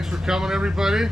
thanks for coming, everybody.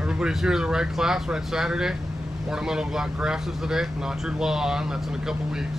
Everybody's here to the right class, right Saturday. Ornamental grasses today, not your lawn. That's in a couple weeks.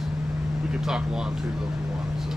We can talk lawn too, though, if you want. So,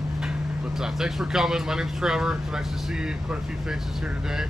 but uh, thanks for coming. My name's Trevor. It's nice to see. Quite a few faces here today.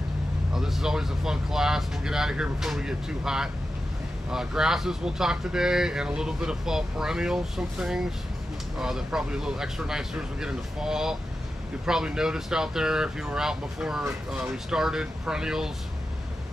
Uh, this is always a fun class. We'll get out of here before we get too hot. Uh, grasses we'll talk today, and a little bit of fall perennials, some things uh, that probably a little extra nicer as we get into fall. You probably noticed out there if you were out before uh, we started, perennials,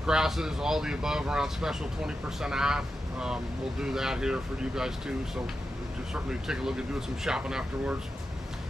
grasses, all the above around special 20% off. Um, we'll do that here for you guys too, so just certainly take a look and do some shopping afterwards.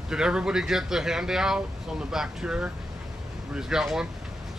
Did everybody get the handout? It's on the back chair. Everybody's got one.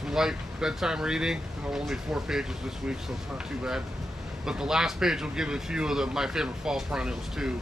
Some light bedtime reading. You know, only four pages this week, so it's not too bad. But the last page will give a few of the, my favorite fall perennials too.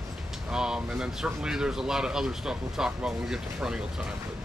Um, and then certainly there's a lot of other stuff we'll talk about when we get to perennial time. But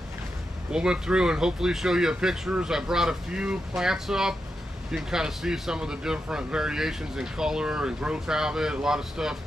we'll whip through and hopefully show you pictures. I brought a few plants up. You can kind of see some of the different variations in color and growth habit, a lot of stuff.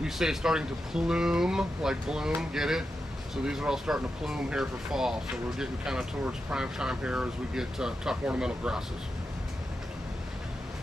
We say starting to plume, like bloom, get it? So these are all starting to plume here for fall. So we're getting kind of towards prime time here as we get uh, tough ornamental grasses.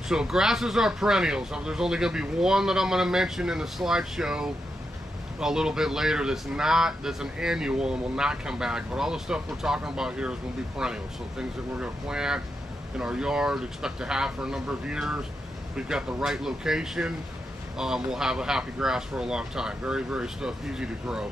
So grasses are perennials. There's only going to be one that I'm going to mention in the slideshow a little bit later that's not that's an annual and will not come back but all the stuff we're talking about here is going to be perennial. So things that we're going to plant in our yard expect to have for a number of years. We've got the right location um, we'll have a happy grass for a long time. Very very stuff easy to grow.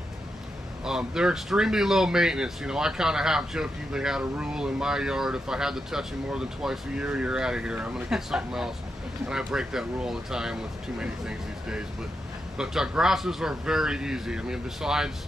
Um, they're extremely low maintenance. You know I kind of have jokingly had a rule in my yard if I had to touch them more than twice a year you're out of here. I'm going to get something else. And I break that rule all the time with too many things these days but but uh, grasses are very easy. I mean, besides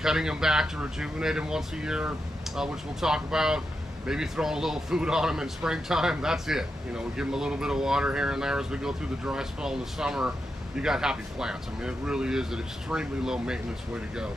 cutting them back to rejuvenate them once a year, uh, which we'll talk about, maybe throwing a little food on them in springtime, that's it. You know, we give them a little bit of water here and there as we go through the dry spell in the summer, you got happy plants. I mean, it really is an extremely low maintenance way to go.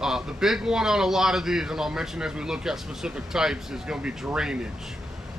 Uh, the big one on a lot of these, and I'll mention as we look at specific types, is going to be drainage.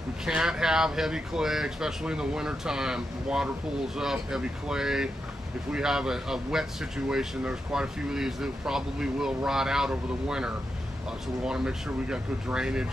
We can't have heavy clay, especially in the winter time. Water pools up, heavy clay, if we have a, a, wet situation, there's quite a few of these that probably will rot out over the winter. Uh, so we want to make sure we got good drainage.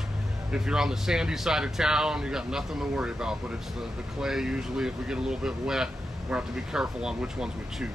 If you're on the sandy side of town, you got nothing to worry about, but it's the, the clay usually if we get a little bit wet, we have to be careful on which ones we choose.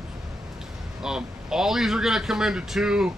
Um, all these are going to come into two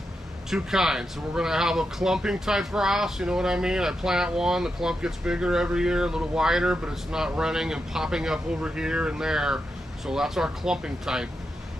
two kinds. So we're going to have a clumping type grass, you know what I mean? I plant one, the clump gets bigger every year, a little wider, but it's not running and popping up over here and there so that's our clumping type.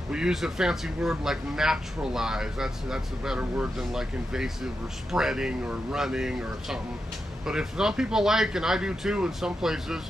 We use a fancy word like naturalize. That's that's a better word than like invasive or spreading or running or something. But if some people like, and I do too in some places,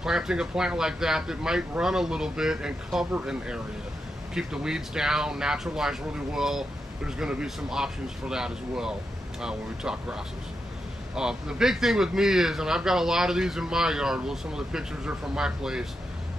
planting a plant like that that might run a little bit and cover an area, keep the weeds down, naturalize really well, there's going to be some options for that as well uh, when we talk grasses. Uh, the big thing with me is, and I've got a lot of these in my yard, well some of the pictures are from my place,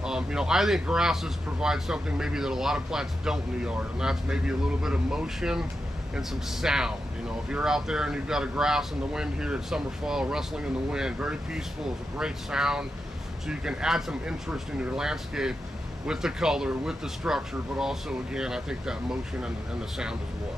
um, you know, I think grasses provide something maybe that a lot of plants don't in the yard, and that's maybe a little bit of motion and some sound. You know, if you're out there and you've got a grass in the wind here in summer, fall, rustling in the wind, very peaceful, it's a great sound. So you can add some interest in your landscape with the color, with the structure, but also, again, I think that motion and, and the sound as well.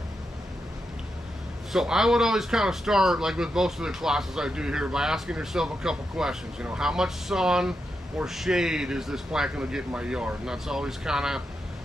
So I would always kind of start, like with most of the classes I do here, by asking yourself a couple questions. You know, how much sun, or shade is this plant going to get in my yard? And that's always kind of,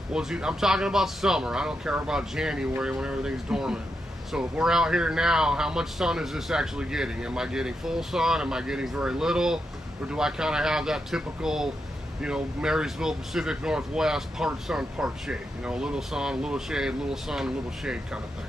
well, I'm talking about summer. I don't care about January when everything's dormant. So if we're out here now, how much sun is this actually getting? Am I getting full sun? Am I getting very little? Or do I kind of have that typical, you know, Marysville Pacific Northwest, part sun, part shade? You know, a little sun, a little shade, a little sun, a little shade kind of thing.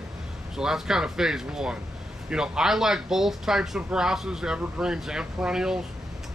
So that's kind of phase one. You know, I like both types of grasses, evergreens and perennials.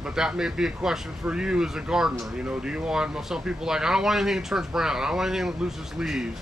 But that may be a question for you as a gardener. You know, do you want, some people like, I don't want anything that turns brown. I don't want anything that loses leaves.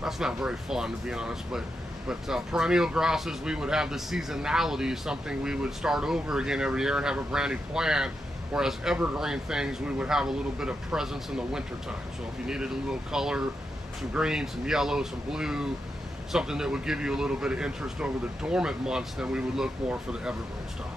That's not very fun, to be honest. But but uh, perennial grasses, we would have the seasonality, something we would start over again every year and have a brand new plant. Whereas evergreen things, we would have a little bit of presence in the winter time. So if you needed a little color, some green, some yellow, some blue, something that would give you a little bit of interest over the dormant months, then we would look more for the evergreen style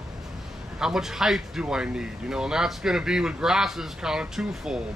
how much height do I need? You know, and that's going to be with grasses kind of twofold.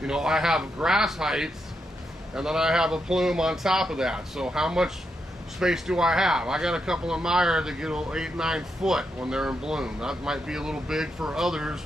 You know, I have grass height, and then I have a plume on top of that. So how much space do I have? I got a couple of Meyer that get eight, nine foot when they're in bloom. That might be a little big for others.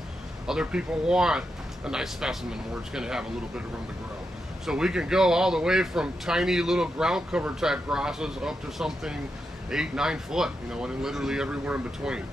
Other people want a nice specimen where it's going to have a little bit of room to grow. So we can go all the way from tiny little ground cover type grasses up to something eight, nine foot, you know, and literally everywhere in between.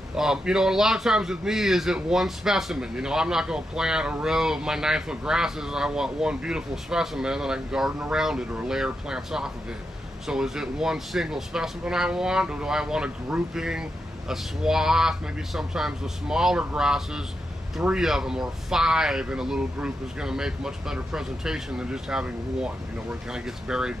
Um, you know, a lot of times with me is it one specimen. You know, I'm not going to plant a row of my nine foot grasses. I want one beautiful specimen and I can garden around it or layer plants off of it. So is it one single specimen I want or do I want a grouping, a swath, maybe sometimes the smaller grasses three of them or five in a little group is going to make much better presentation than just having one, you know, where it kind of gets buried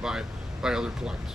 by, by other plants.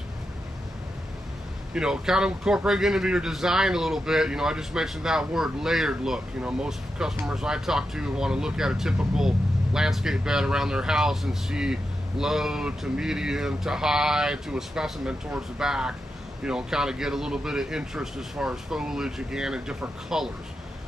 You know, kind of incorporate into your design a little bit, you know, I just mentioned that word, layered look. You know, most customers I talk to want to look at a typical landscape bed around their house and see low to medium to high to a specimen towards the back, you know, kind of get a little bit of interest as far as foliage again in different colors.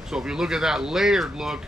So if you look at that layered look,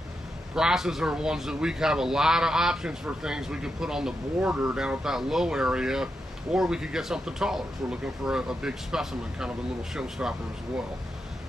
grasses are ones that we have a lot of options for things we can put on the border down at that low area, or we could get something taller if we're looking for a, a big specimen, kind of a little showstopper as well.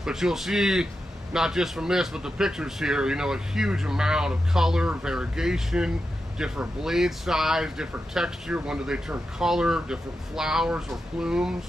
But you'll see, not just from this, but the pictures here, you know, a huge amount of color, variegation, different blade size, different texture, when do they turn color, different flowers or plumes.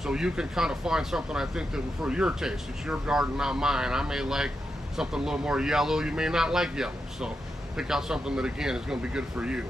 So you can kind of find something I think that for your taste, it's your garden, not mine. I may like something a little more yellow. You may not like yellow. So pick out something that, again, is going to be good for you.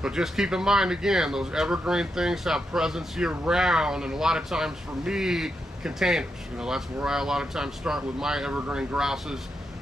But just keep in mind, again, those evergreen things have presence year round. And a lot of times for me, containers. You know, that's where I a lot of times start with my evergreen grasses,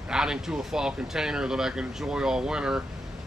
adding to a fall container that I can enjoy all winter.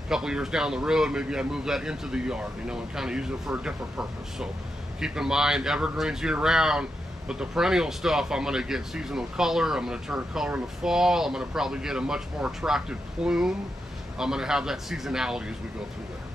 A couple years down the road, maybe I move that into the yard, you know, and kind of use it for a different purpose. So keep in mind, evergreens year round, but the perennial stuff, I'm gonna get seasonal color, I'm gonna turn color in the fall, I'm gonna probably get a much more attractive plume. I'm gonna have that seasonality as we go through there.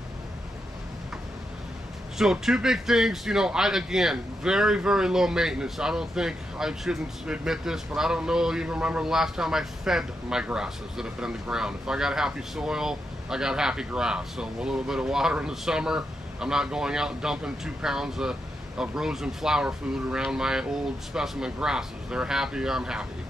So two big things, you know, I again, very, very low maintenance. I don't think, I shouldn't admit this, but I don't know, even remember the last time I fed my grasses that have been in the ground. If I got happy soil, I got happy grass. So a little bit of water in the summer, I'm not going out and dumping two pounds of of rose and flower food around my old specimen grasses. They're happy, I'm happy.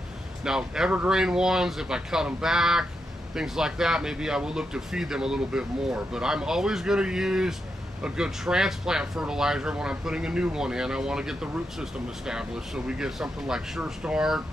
Now, evergreen ones, if I cut them back, things like that, maybe I will look to feed them a little bit more. But I'm always going to use a good transplant fertilizer when I'm putting a new one in. I want to get the root system established. So we get something like Sure Start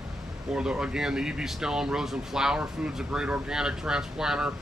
or the, again, the EB Stone Rose and Flower Food's a great organic transplanter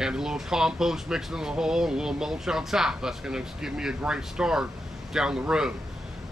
and a little compost mixed in the hole, a little mulch on top. That's going to give me a great start down the road.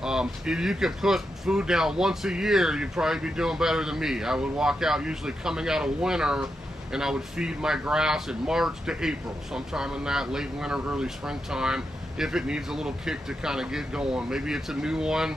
Um, if you could put food down once a year, you'd probably be doing better than me. I would walk out usually coming out of winter and I would feed my grass in March to April, sometime in that late winter, early springtime, if it needs a little kick to kind of get going. Maybe it's a new one,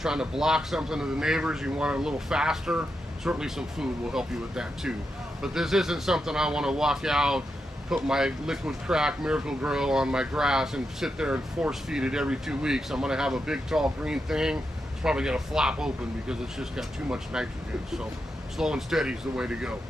trying to block something to the neighbors, you want it a little faster. Certainly some food will help you with that too. But this isn't something I want to walk out put my liquid crack Miracle-Gro on my grass and sit there and force feed it every two weeks. I'm going to have a big tall green thing. It's probably going to flop open because it's just got too much nitrogen. So slow and steady is the way to go.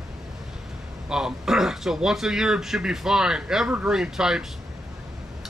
Um, so once a year should be fine. Evergreen types,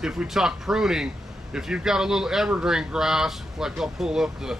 if we talk pruning, if you've got a little evergreen grass, like I'll pull up the,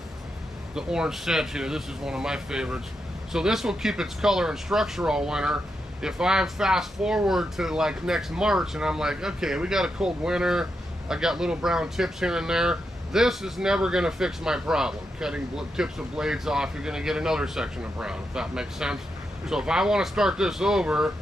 the orange sedge here. This is one of my favorites. So this will keep its color and structure all winter if I fast forward to like next March and I'm like, okay, we got a cold winter, I got little brown tips here and there, this is never going to fix my problem. Cutting tips of blades off, you're going to get another section of brown, if that makes sense. So if I want to start this over,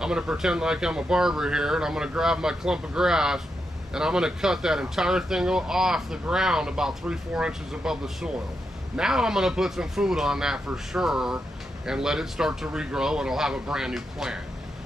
I'm going to pretend like I'm a barber here and I'm going to grab my clump of grass and I'm going to cut that entire thing off the ground about three, four inches above the soil. Now I'm going to put some food on that for sure and let it start to regrow and I'll have a brand new plant.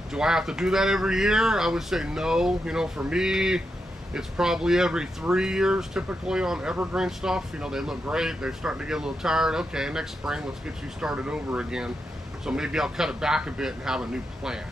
Do I have to do that every year? I would say no. You know, for me, it's probably every three years typically on evergreen stuff. You know, they look great. They're starting to get a little tired. Okay, next spring, let's get you started over again. So maybe I'll cut it back a bit and have a new plant.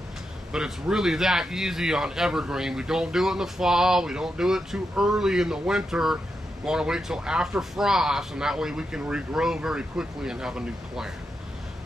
But it's really that easy on evergreen. We don't do it in the fall. We don't do it too early in the winter. We want to wait till after frost, and that way we can regrow very quickly and have a new plant.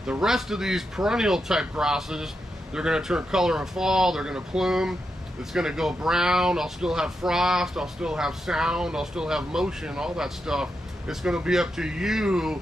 The rest of these perennial type grasses, they're going to turn color in fall, they're going to plume. It's going to go brown. I'll still have frost. I'll still have sound. I'll still have motion, all that stuff. It's going to be up to you.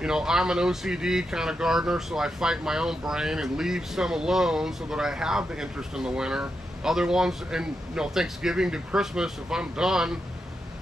You know, I'm an OCD kind of gardener, so I fight my own brain and leave some alone so that I have the interest in the winter. Other ones, and you know, Thanksgiving to Christmas, if I'm done,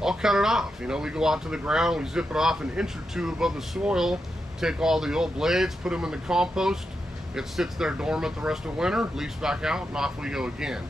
I'll cut it off. You know, we go out to the ground, we zip it off an inch or two above the soil, take all the old blades, put them in the compost. It sits there dormant the rest of winter, leaves back out, and off we go again.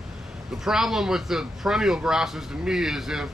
The problem with the perennial grasses to me is if,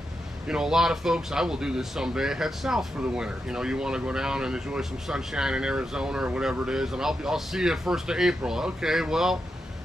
you know, a lot of folks, I will do this someday, head south for the winter. You know, you want to go down and enjoy some sunshine in Arizona or whatever it is, and I'll, I'll see you first of April. Okay, well,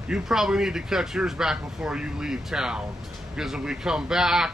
you probably need to cut yours back before you leave town. Because if we come back,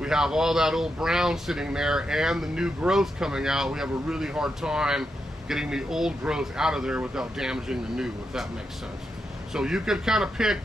we have all that old brown sitting there and the new growth coming out. We have a really hard time getting the old growth out of there without damaging the new, if that makes sense. So you could kind of pick,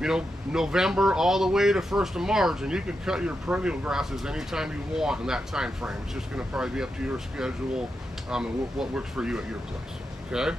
you know, November all the way to 1st of March, and you can cut your perennial grasses anytime you want in that time frame. It's just going to probably be up to your schedule um, and what works for you at your place. Okay?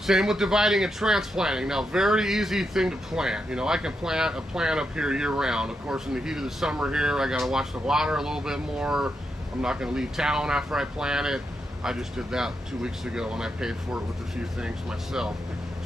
Same with dividing and transplanting. Now, very easy thing to plant. You know, I can plant a plant up here year round. Of course, in the heat of the summer here, I got to watch the water a little bit more. I'm not going to leave town after I plant it. I just did that two weeks ago and I paid for it with a few things myself.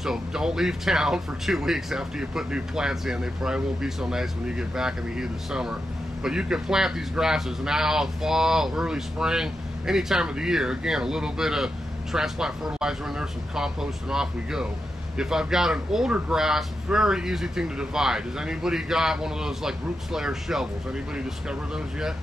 So don't leave town for two weeks after you put new plants in. They probably won't be so nice when you get back in the heat of the summer. But you can plant these grasses now, fall, early spring, any time of the year. Again, a little bit of transplant fertilizer in there, some compost, and off we go. If I've got an older grass, very easy thing to divide. Has anybody got one of those like root slayer shovels? Anybody discover those yet?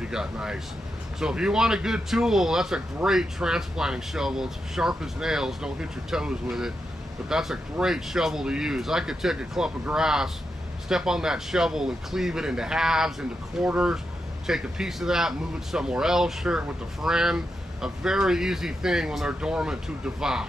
You got nice. So if you want a good tool, that's a great transplanting shovel. It's sharp as nails. Don't hit your toes with it. But that's a great shovel to use. I could take a clump of grass, step on that shovel and cleave it into halves, into quarters, take a piece of that, move it somewhere else, share it with a friend a very easy thing when they're dormant to divide.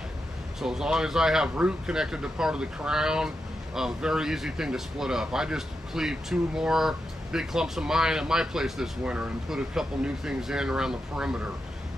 So as long as I have root connected to part of the crown, uh, very easy thing to split up. I just cleave two more big clumps of mine at my place this winter and put a couple new things in around the perimeter.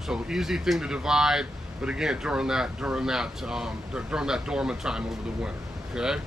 So easy thing to divide, but again during that during that um, during that dormant time over the winter. Okay.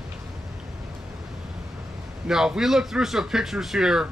Now if we look through some pictures here,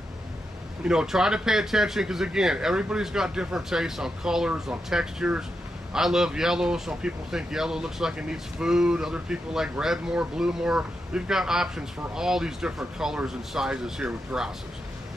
you know, try to pay attention because again, everybody's got different tastes on colors, on textures. I love yellow. Some people think yellow looks like it needs food. Other people like red more, blue more. We've got options for all these different colors and sizes here with grasses.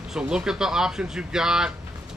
So look at the options you've got.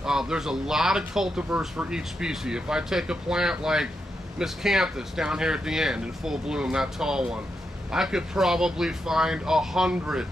Uh, there's a lot of cultivars for each species. If I take a plant like Miscanthus down here at the end in full bloom, that tall one, I could probably find a hundred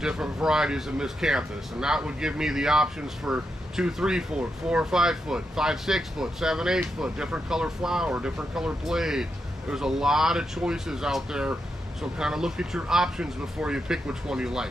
different varieties of miscanthus, and that would give me the options for two, three foot, four or five foot, five, six foot, seven, eight foot, different color flower, different color blade. There's a lot of choices out there, so kind of look at your options before you pick which one you like.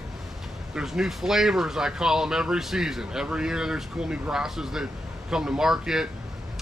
There's new flavors, I call them, every season. Every year there's cool new grasses that come to market.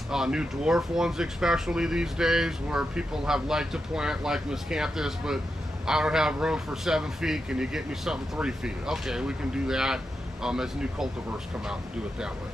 Uh, new dwarf ones especially these days where people have liked to plant like miscanthus, but I don't have room for seven feet. Can you get me something three feet? Okay, we can do that um, as new cultivars come out and do it that way.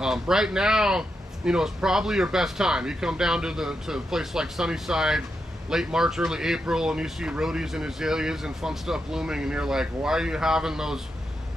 Um, right now, you know, it's probably your best time. You come down to the to a place like Sunnyside, late March, early April, and you see rhodies and azaleas and fun stuff blooming, and you're like, why are you having those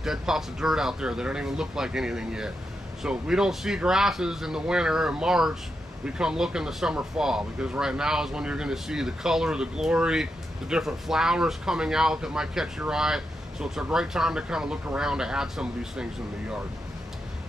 dead pots of dirt out there that don't even look like anything yet? So we don't see grasses in the winter or March. We come look in the summer, fall, because right now is when you're going to see the color, the glory, the different flowers coming out that might catch your eye. So it's a great time to kind of look around to add some of these things in the yard.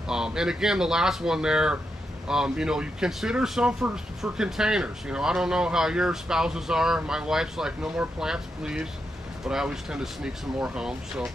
Um, and again, the last one there, um, you know, you consider some for, for containers. You know, I don't know how your spouses are. My wife's like, no more plants, please. But I always tend to sneak some more home. So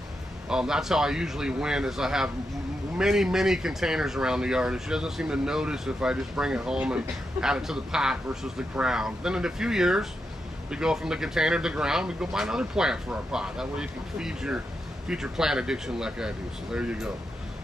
um, that's how I usually win is I have many, many containers around the yard. And she doesn't seem to notice if I just bring it home and add it to the pot versus the ground. Then in a few years, we go from the container to the ground, we go buy another plant for our pot. That way you can feed your future plant addiction like I do. So there you go.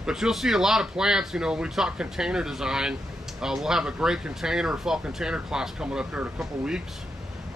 But you'll see a lot of plants, you know, when we talk container design, uh, we'll have a great container, fall container class coming up here in a couple weeks,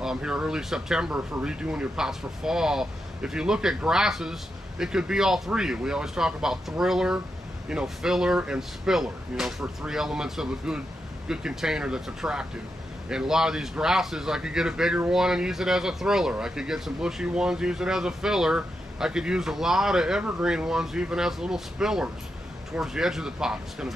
um, here early September for redoing your pots for fall. If you look at grasses, it could be all three. We always talk about thriller, you know, filler and spiller, you know, for three elements of a good good container that's attractive. And a lot of these grasses, I could get a bigger one and use it as a thriller. I could get some bushy ones, use it as a filler. I could use a lot of evergreen ones even as little spillers towards the edge of the pot. It's going to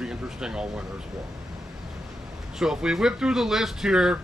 be interesting all winter as well. So if we whip through the list here,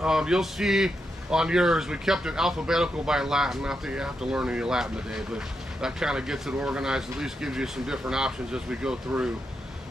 um, you'll see on yours we kept it alphabetical by Latin. Not that you have to learn any Latin today, but that kind of gets it organized, at least gives you some different options as we go through.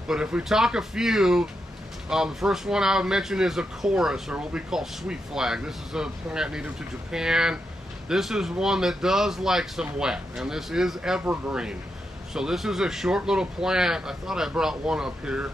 But if we talk a few, um, the first one I would mention is Acorus, or what we call sweet flag. This is a plant native to Japan. This is one that does like some wet, and this is evergreen. So this is a short little plant. I thought I brought one up here.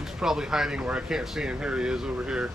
He's probably hiding where I can't see him. Here he is over here.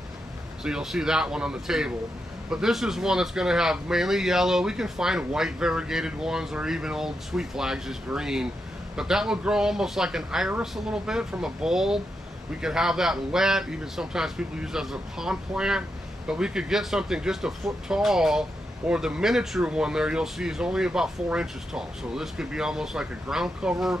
So you'll see that one on the table. But this is one that's going to have mainly yellow. We can find white variegated ones or even old sweet flags just green. But that would grow almost like an iris a little bit from a bulb. We could have that wet. Even sometimes people use it as a pond plant. But we could get something just a foot tall or the miniature one there you'll see is only about four inches tall. So this could be almost like a ground cover.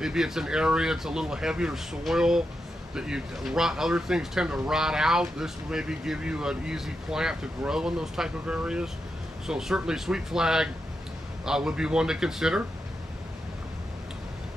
Maybe it's an area, it's a little heavier soil that you rot, other things tend to rot out. This will maybe give you an easy plant to grow in those type of areas. So certainly sweet flag uh, would be one to consider.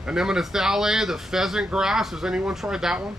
Anemanthele, the pheasant grass. Has anyone tried that one?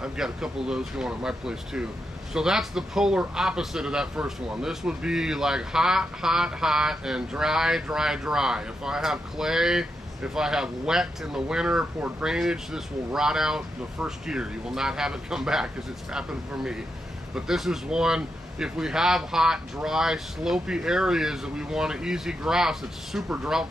I've got a couple of those going at my place too. So that's the polar opposite of that first one. This would be like hot, hot, hot, and dry, dry, dry. If I have clay, if I have wet in the winter, poor drainage, this will rot out the first year. You will not have it come back because it's happened for me. But this is one, if we have hot, dry, slopey areas that we want an easy grass that's super drought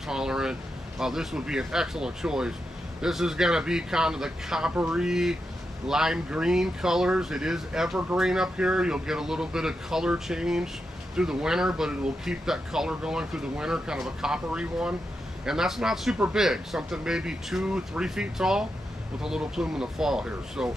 tolerant, uh, this would be an excellent choice. This is going to be kind of the coppery, lime green colors. It is evergreen up here. You'll get a little bit of color change through the winter, but it will keep that color going through the winter, kind of a coppery one. And that's not super big, something maybe two, three feet tall with a little plume in the fall here. So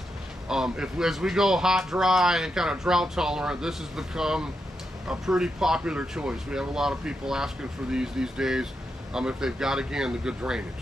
um, if as we go hot, dry, and kind of drought tolerant, this has become a pretty popular choice. We have a lot of people asking for these these days um, if they've got, again, the good drainage.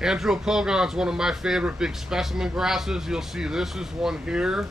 Andropogon is one of my favorite big specimen grasses. You'll see this is one here.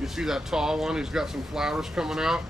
You see that tall one? He's got some flowers coming out.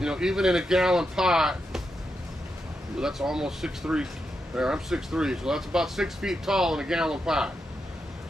You know, even in a gallon pot, that's almost six three. There, I'm six three, so that's about six feet tall in a gallon pot.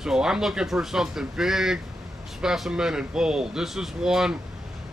So I'm looking for something big, specimen, and bold. This is one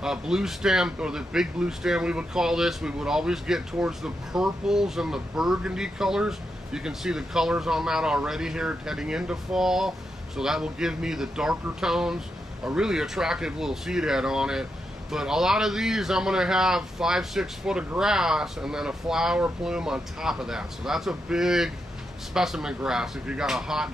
uh, blue stem, or the big blue stem we would call this. We would always get towards the purples and the burgundy colors. You can see the colors on that already here heading into fall. So that will give me the darker tones. A really attractive little seed head on it. But a lot of these, I'm to have five, six foot of grass and then a flower plume on top of that. So that's a big specimen grass. If you got a hot,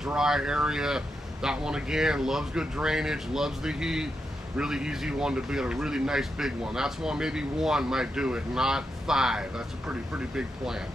dry area, that one again loves good drainage, loves the heat. Really easy one to build a really nice big one. That's one, maybe one might do it, not five. That's a pretty, pretty big plant.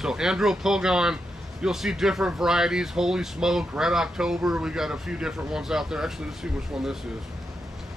So Andropogon, you'll see different varieties. Holy smoke, Red October. We got a few different ones out there. Actually, let's see which one this is.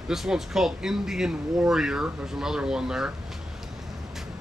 This one's called Indian Warrior. There's another one there.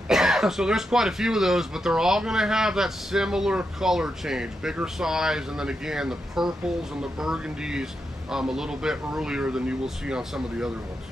so there's quite a few of those, but they're all going to have that similar color change, bigger size, and then again the purples and the burgundies um, a little bit earlier than you will see on some of the other ones.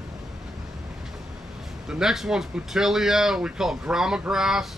The next one's Bouteloua, we call grama grass.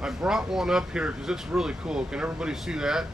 I brought one up here because it's really cool. Can everybody see that?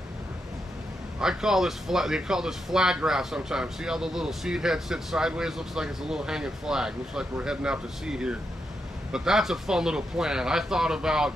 I call this flat, they call this flag grass sometimes. See how the little seed head sits sideways? Looks like it's a little hanging flag. Looks like we're heading out to sea here. But that's a fun little plant. I thought about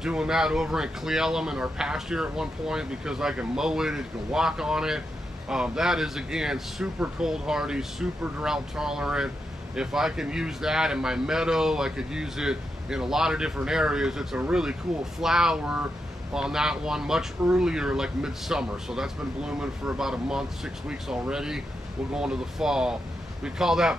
doing that over in Cle Elum in our pasture at one point because I can mow it, you can walk on it. Um, that is again super cold hardy, super drought tolerant. If I can use that in my meadow, I could use it in a lot of different areas. It's a really cool flower on that one much earlier, like midsummer. So that's been blooming for about a month, six weeks already. We'll go into the fall. We call that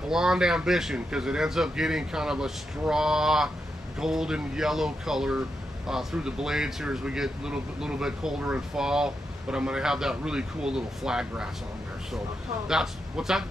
blonde ambition because it ends up getting kind of a straw golden yellow color uh, through the blades here as we get a little, little bit colder in fall. But I'm going to have that really cool little flag grass on there. So that's, what's that?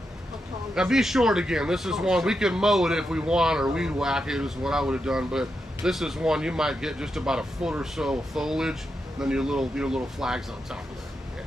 Now be short again. This is oh, one, we can mow it if we want or weed whack it is what I would have done. But this is one you might get just about a foot or so of foliage, and then your little your little flags on top of that.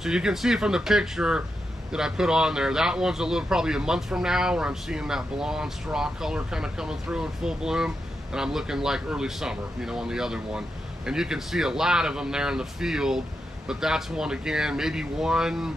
So you can see from the picture, that I put on there. That one's a little, probably a month from now where I'm seeing that blonde straw color kind of coming through in full bloom. And I'm looking like early summer, you know, on the other one. And you can see a lot of them there in the field, but that's one again, maybe one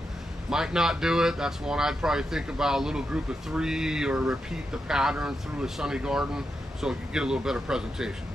might not do it. That's one I'd probably think about a little group of three or repeat the pattern through a sunny garden so you get a little better presentation.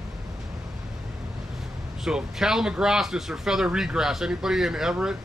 So Calamagrostis or feather reed grass, anybody in Everett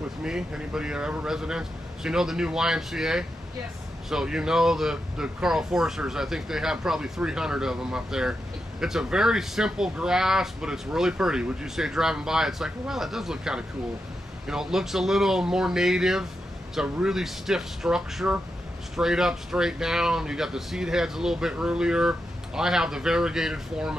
with me? Anybody in Everett residents? So you know the new YMCA? Yes. So you know the, the Karl Foersters, I think they have probably 300 of them up there. It's a very simple grass, but it's really pretty. Would you say driving by, it's like, well, that does look kind of cool. You know, it looks a little more native. It's a really stiff structure, straight up, straight down. You got the seed heads a little bit earlier. I have the variegated form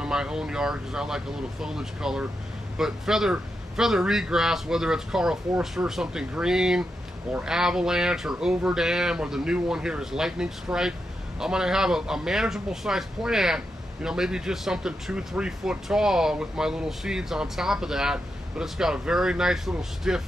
in my own yard because I like a little foliage color. But feather feather reed grass, whether it's Karl Foerster, or something green, or avalanche or overdam or the new one here is lightning strike i'm going to have a, a, manageable sized plant you know maybe just something two three foot tall with my little seeds on top of that but it's got a very nice little stiff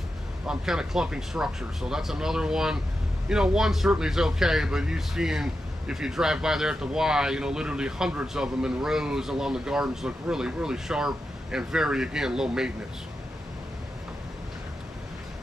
um, kind of clumping structure so that's another one you know one certainly is okay but you've seen if you drive by there at the Y, you know, literally hundreds of them in rows along the gardens look really, really sharp and very, again, low maintenance.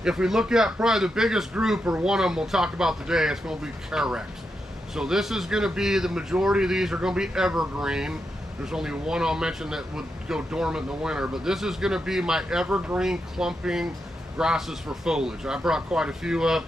If we look at probably the biggest group, or one of them we'll talk about today, it's going to be Carex. So this is going to be, the majority of these are going to be evergreen. There's only one I'll mention that would go dormant in the winter, but this is going to be my evergreen clumping grasses for foliage. I brought quite a few up.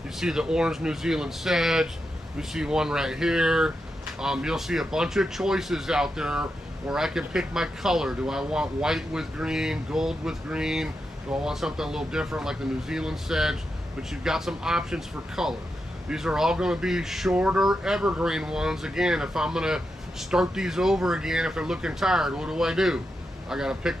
You see the orange New Zealand sedge. We see one right here. Um, you'll see a bunch of choices out there where I can pick my color. Do I want white with green, gold with green? Do I want something a little different like the New Zealand sedge? But you've got some options for color. These are all going to be shorter evergreen ones. Again, if I'm going to start these over again, if they're looking tired, what do I do? I got to pick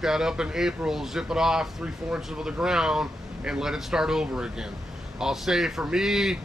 that up in April, zip it off three, four inches of the ground, and let it start over again. I'll say for me,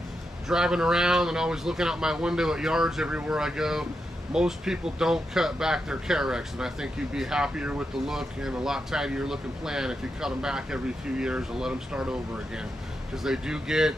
driving around and always looking out my window at yards everywhere I go, most people don't cut back their Carex, and I think you'd be happier with the look and a lot tidier looking plant if you cut them back every few years and let them start over again, because they do get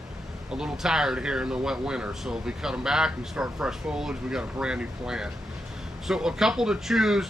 a little tired here in the wet winter. So if we cut them back, we start fresh foliage, we got a brand new plant. So a couple to choose.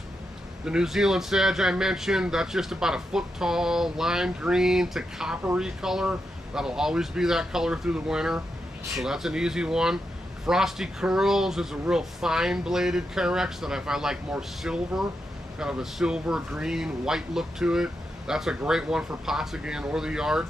The New Zealand sedge I mentioned, that's just about a foot tall, lime green to coppery color. That'll always be that color through the winter. So that's an easy one. Frosty Curls is a real fine bladed Carex that if I like more silver, kind of a silver, green, white look to it. That's a great one for pots again or the yard.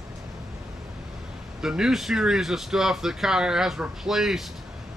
The new series of stuff that kind of has replaced,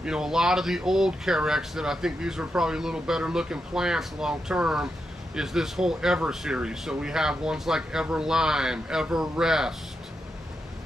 you know, a lot of the old Carex that I think these are probably a little better looking plants long term is this whole Ever series. So we have ones like Ever Lime, Everest.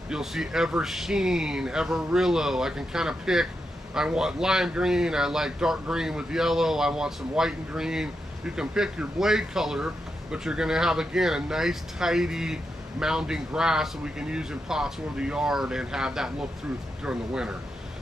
You'll see Ever Sheen, Everillo. I can kind of pick I want lime green, I like dark green with yellow, I want some white and green. You can pick your blade color, but you're gonna have, again, a nice, tidy, mounding grass that we can use in pots or the yard and have that look through during the winter.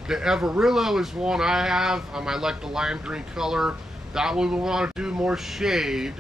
The Everillo is one I have. Um, I like the lime green color. That we want to do more shade.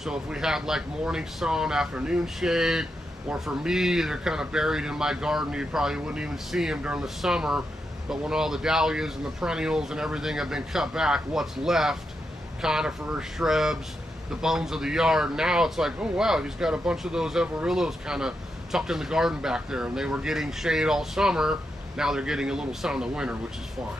So if we had like morning sun, afternoon shade, or for me, they're kind of buried in my garden, you probably wouldn't even see them during the summer but when all the dahlias and the perennials and everything have been cut back, what's left, conifers, shrubs, the bones of the yard, now it's like, oh wow, he's got a bunch of those everillos kind of tucked in the garden back there and they were getting shade all summer. Now they're getting a little sun in the winter, which is fine.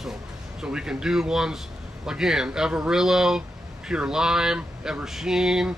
So, so we can do ones, again, Everillo, Pure Lime, ever Eversheen,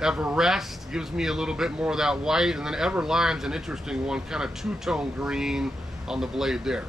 Everest gives me a little bit more of that white, and then Ever Lime's an interesting one, kind of two-tone green on the blade there.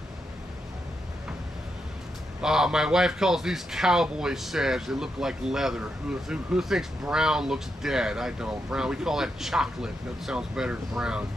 Uh, my wife calls these cowboy sedge. They look like leather. Who, who, who, thinks brown looks dead? I don't. Brown. We call that chocolate. That sounds better than brown.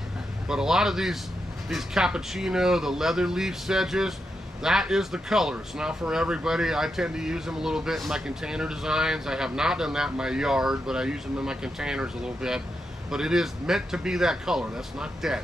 But a lot of these these cappuccino, the leather leaf sedges, that is the color. It's not for everybody. I tend to use them a little bit in my container designs. I have not done that in my yard, but I use them in my containers a little bit. But it is meant to be that color. That's not dead.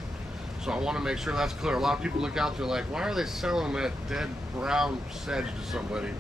So I want to make sure that's clear. A lot of people look out there like, why are they selling that dead brown sedge to somebody?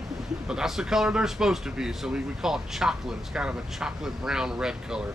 But that's the color they're supposed to be. So we, we call it chocolate. It's kind of a chocolate brown red color.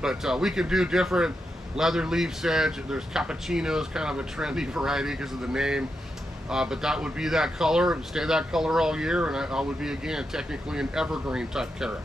But uh, we can do different leather leaf sedge. There's cappuccinos, kind of a trendy variety because of the name. Uh, but that would be that color and stay that color all year. And I, I would be, again, technically an evergreen type Carex.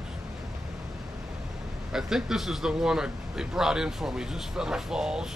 I think this is the one I, they brought in for me. Is this Feather Falls?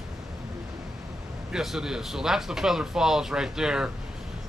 Yes, it is. So that's the Feather Falls right there.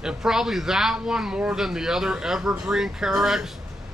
And probably that one more than the other evergreen Carex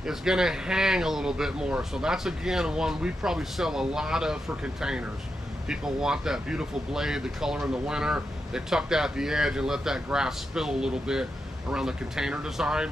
is going to hang a little bit more. So that's again one we probably sell a lot of for containers. People want that beautiful blade, the color in the winter. They tucked at the edge and let that grass spill a little bit around the container design.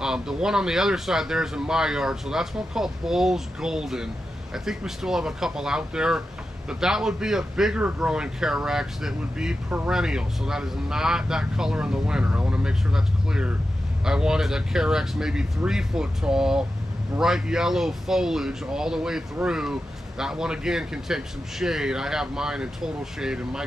Um, the one on the other side there is in my yard, so that's one called Bowles Golden. I think we still have a couple out there, but that would be a bigger growing Carex that would be perennial. So that is not that color in the winter. I want to make sure that's clear. I wanted a Carex maybe three foot tall, bright yellow foliage all the way through. That one again can take some shade. I have mine in total shade in my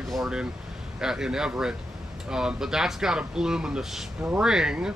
garden at, in Everett. Um, but that's got to bloom in the spring.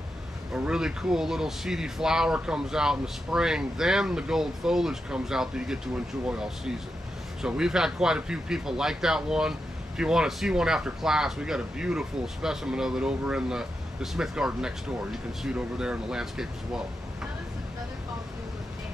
A really cool little seedy flower comes out in the spring. Then the gold foliage comes out that you get to enjoy all season. So we've had quite a few people like that one. If you want to see one after class, we got a beautiful specimen of it over in the the Smith Garden next door. You can see it over there in the landscape as well. How does the feather fall through with jam?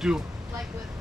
Do Like with?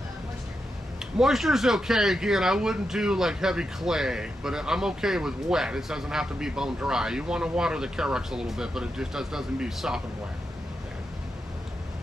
Moisture's okay. Again, I wouldn't do like heavy clay, but I'm okay with wet. It doesn't have to be bone dry. You want to water the Carex a little bit, but it just does, doesn't be sopping wet.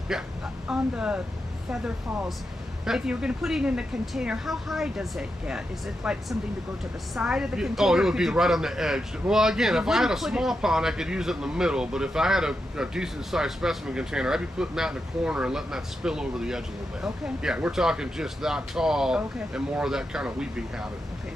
Yeah. Uh, on the Feather Falls, Yeah. if you're going to put it in a container, how high does it get? Is it like something to go to the side of the You- container? Oh, it would Could be right on the edge. Well, again, if I had a wouldn't it- small pond, I could use it in the middle. But if I had a, a decent sized specimen container, I'd be putting that in the corner and letting that spill over the edge a little bit. Okay. Yeah, we're talking just that tall Okay. and more of that kind of weeping habit. Okay,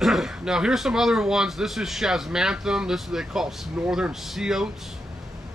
Now here's some other ones. This is Chasmanthium. This is they call northern sea oats.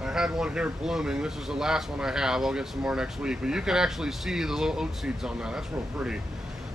I had one here blooming. This is the last one I have. I'll get some more next week. But you can actually see the little oat seeds on that. That's real pretty.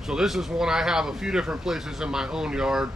So this is one I have a few different places in my own yard.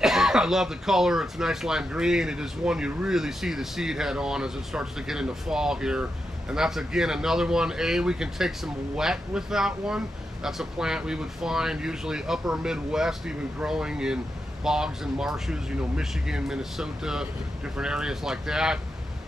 I love the color. It's nice lime green. It is one you really see the seed head on as it starts to get into fall here. And that's again another one. A, we can take some wet with that one. That's a plant we would find usually upper Midwest, even growing in bogs and marshes, you know, Michigan, Minnesota, different areas like that.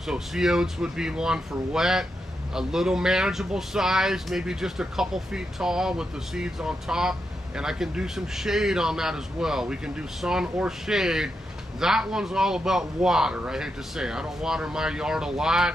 So sea oats would be one for wet. A little manageable size, maybe just a couple feet tall with the seeds on top. And I can do some shade on that as well. We can do sun or shade. That one's all about water, I hate to say. I don't water my yard a lot.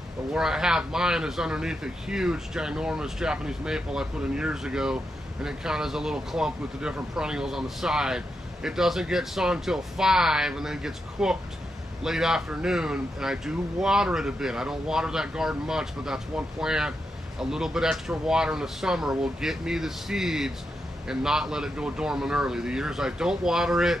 But where I have mine is underneath a huge, ginormous Japanese maple I put in years ago, and it kind of is a little clump with the different perennials on the side. It doesn't get sun till five, and then gets cooked late afternoon. And I do water it a bit. I don't water that garden much, but that's one plant. A little bit extra water in the summer will get me the seeds and not let it go dormant early. The years I don't water it,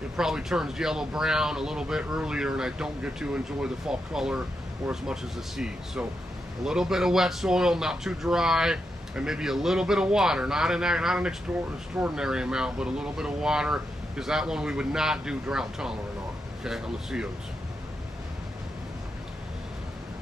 it probably turns yellow brown a little bit earlier, and I don't get to enjoy the fall color or as much as the seeds. So a little bit of wet soil, not too dry, and maybe a little bit of water, not an not an extraordinary amount, but a little bit of water, because that one we would not do drought tolerant. Okay, on the COs.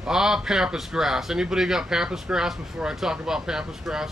Ah, pampas grass. Anybody got pampas grass before I talk about pampas grass?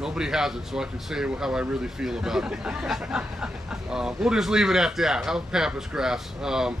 Nobody has it, so I can say how I really feel about it. uh, we'll just leave it at that. How's pampas grass? Um,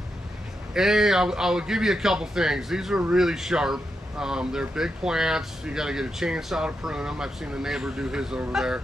a, I'll, I'll give you a couple things. These are really sharp. Um, they're big plants. You got to get a chainsaw to prune them. I've seen the neighbor do his over there.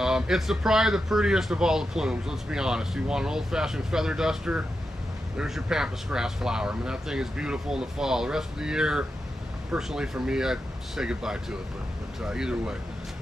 Um, it's the, probably the prettiest of all the plumes. Let's be honest. You want an old-fashioned feather duster? There's your pampas grass flower. I mean, that thing is beautiful in the fall. The rest of the year, personally for me, I'd say goodbye to it. But, but uh, either way,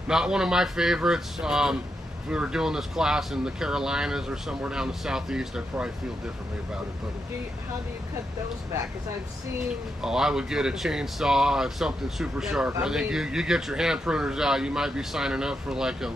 not one of my favorites. Um, if we were doing this class in the Carolinas or somewhere down the southeast, I'd probably feel differently about it. But Do you, how do you cut those back? Because I've seen, Oh, I would get a chainsaw, something super Yeah, sharp. I, I think mean- you, you get your hand pruners out, you might be signing up for like a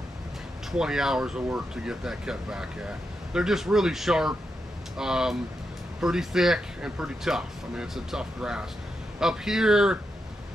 20 hours of work to get that cut back at. They're just really sharp, um, pretty thick, and pretty tough. I mean, it's a tough grass. Up here,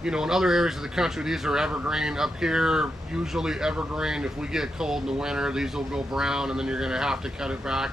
you know, in other areas of the country, these are evergreen. Up here, usually evergreen. If we get cold in the winter, these will go brown, and then you're going to have to cut it back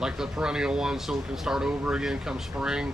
like the perennial one so it can start over again come spring.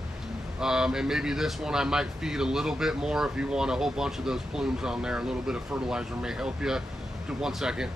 Um, and maybe this one I might feed a little bit more if you want a whole bunch of those plumes on there. A little bit of fertilizer may help you do one second.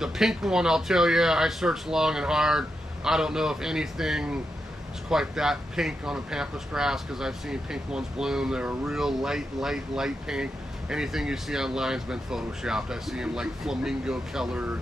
The pink one, I'll tell you, I searched long and hard. I don't know if anything is quite that pink on a pampas grass because I've seen pink ones bloom. They're a real light, light, light pink. Anything you see online's been photoshopped. I see them like flamingo color,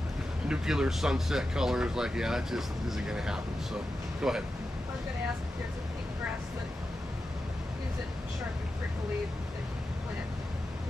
nuclear sunset colors. Like, yeah, that just isn't going to happen. So, go ahead. I was gonna ask if there's a pink grass that isn't sharp and prickly that you plant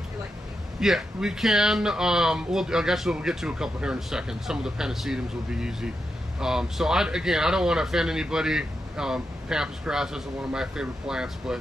if you like pink. Yeah, we can. Um, we'll, I guess we'll get to a couple here in a second. Some of the pennisetums will be easy. Um, so I, again, I don't want to offend anybody. Um, pampas grass isn't one of my favorite plants, but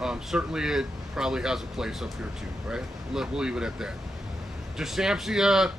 um, certainly it probably has a place up here too, right? We'll, leave it at that. Deschampsia,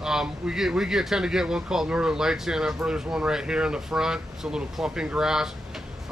um, we get we get tend to get one called Northern Lights. Uh, There's one right here in the front. It's a little clumping grass.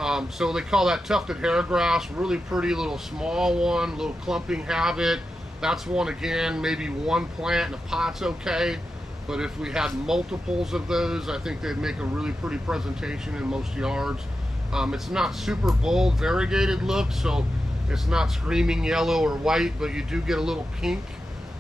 Um, so they call that tufted hair grass. Really pretty little small one, little clumping habit. That's one again, maybe one plant in a pot's okay. But if we had multiples of those, I think they'd make a really pretty presentation in most yards. Um, it's not super bold, variegated look, so it's not screaming yellow or white, but you do get a little pink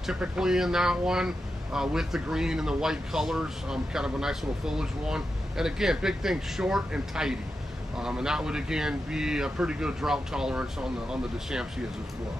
typically in that one uh, with the green and the white colors. Um, kind of a nice little foliage one. And again, big thing, short and tidy. Um, and that would again be a pretty good drought tolerance on the on the Deschampsias as well.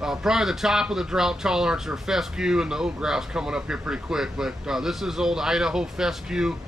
Uh, probably the top of the drought tolerance are fescue and the oat grass coming up here pretty quick. But uh, this is old Idaho fescue.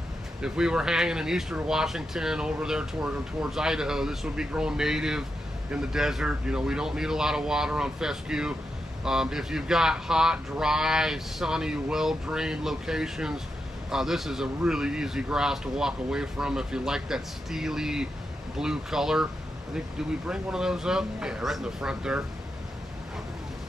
If we were hanging in eastern Washington over there toward, towards Idaho, this would be grown native in the desert. You know, we don't need a lot of water on fescue. Um, if you've got hot, dry, sunny, well-drained locations, uh, this is a really easy grass to walk away from if you like that steely blue color. I think, do we bring one of those up? Yeah, right in the front there.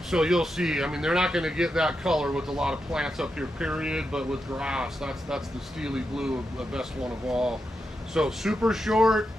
So you'll see, I mean, they're not gonna get that color with a lot of plants up here, period, but with grass, that's, that's the steely blue, the best one of all. So super short,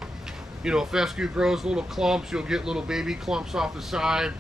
you know, fescue grows little clumps, you'll get little baby clumps off the side.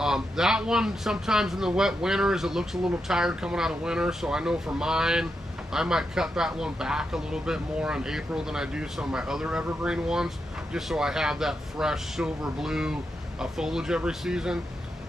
Um, that one, sometimes in the wet winters, it looks a little tired coming out of winter, so I know for mine, I might cut that one back a little bit more in April than I do some of my other evergreen ones, just so I have that fresh silver blue uh, foliage every season.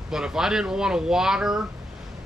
But if I didn't want to water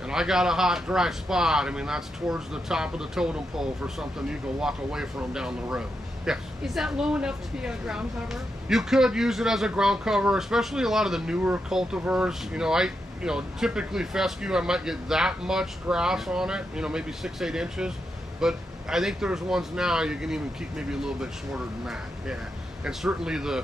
and I got a hot, dry spot, I mean, that's towards the top of the totem pole for something you can walk away from down the road. Yes. Is that low enough to be a ground cover? You could use it as a ground cover, especially a lot of the newer cultivars. You know, I, you know, typically fescue, I might get that much grass on it, you know, maybe six, eight inches. But I think there's ones now you can even keep maybe a little bit shorter than that. Yeah. And certainly the,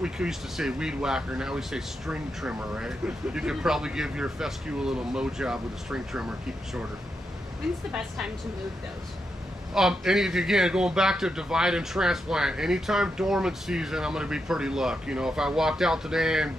we used to say weed whacker, now we say string trimmer, right? You could probably give your fescue a little mow job with a string trimmer, keep it shorter. When's the best time to move those? Um, any again, going back to divide and transplant. Anytime dormant season, I'm going to be pretty luck. You know, if I walked out today and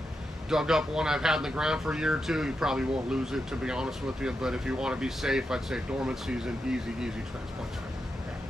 dug up one I've had in the ground for a year or two, you probably won't lose it. To be honest with you, but if you want to be safe, I'd say dormant season, easy, easy transplant time.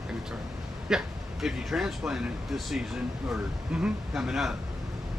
Anytime. Yeah. If you transplant it this season or Mm-hmm. coming up,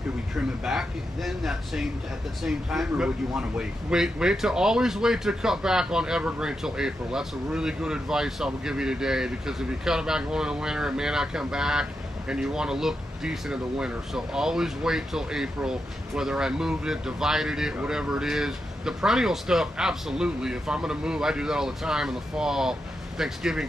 could we trim it back then that same at the same time, or Nope. would you want to wait? Wait, wait to always wait to cut back on evergreen till April. That's a really good advice I will give you today because if you cut it back going in the winter, it may not come back, and you want to look decent in the winter. So always wait till April, whether I moved it, divided it, whatever it is. The perennial stuff, absolutely. If I'm going to move, I do that all the time in the fall, Thanksgiving,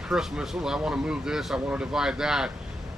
Christmas. Oh, I want to move this, I want to divide that.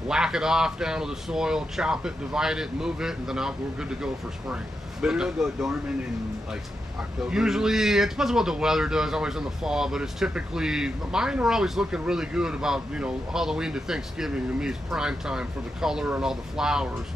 Whack it off down to the soil, chop it, divide it, move it, and then I'll, we're good to go for spring. But it'll go dormant in like October. Usually, it depends on what the weather does. Always in the fall, but it's typically mine are always looking really good about you know Halloween to Thanksgiving. To me, is prime time for the color and all the flowers.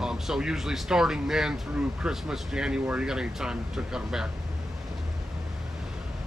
Um, so usually starting then through Christmas, January, you got any time to cut them back.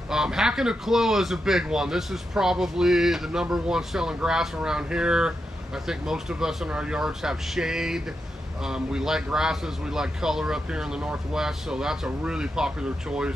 Um, Hakonechloa is a big one. This is probably the number one selling grass around here. I think most of us in our yards have shade. Um, we like grasses, we like color up here in the Northwest, so that's a really popular choice.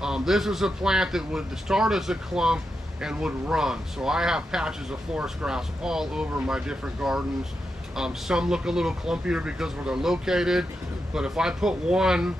Um, this is a plant that would start as a clump and would run. So I have patches of forest grass all over my different gardens. Um, some look a little clumpier because where they're located, but if I put one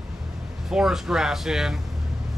forest grass in,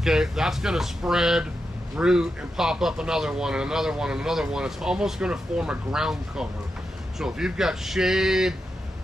okay, that's going to spread, root, and pop up another one and another one and another one. It's almost going to form a ground cover. So if you've got shade,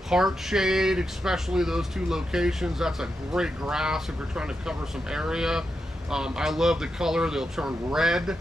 heart shade, especially those two locations, that's a great grass if you're trying to cover some area. Um, I love the color. They'll turn red,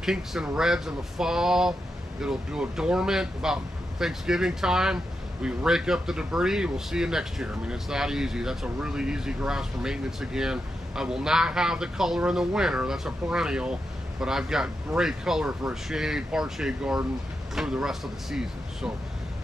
pinks and reds in the fall. It'll go dormant about Thanksgiving time. We rake up the debris. We'll see you next year. I mean, it's that easy. That's a really easy grass for maintenance again. I will not have the color in the winter. That's a perennial, but I've got great color for a shade, part shade garden through the rest of the season. So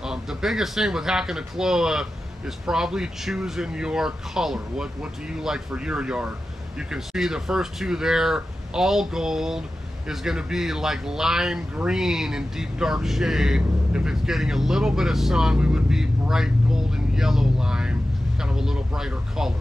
um, the biggest thing with Hakonechloa is probably choosing your color. What what do you like for your yard? You can see the first two there, all gold is going to be like lime green in deep dark shade. If it's getting a little bit of sun, we would be bright golden yellow lime, kind of a little brighter color.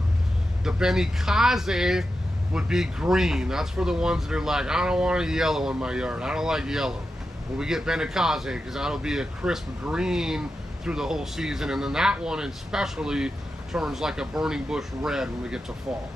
The Benikaze would be green. That's for the ones that are like, I don't want a yellow in my yard. I don't like yellow. Well, we get Benikaze because that'll be a crisp green through the whole season. And then that one especially turns like a burning bush red when we get to fall.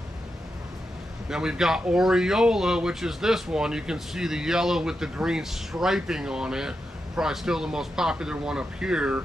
Then we've got Aureola, which is this one. You can see the yellow with the green striping on it. Probably still the most popular one up here.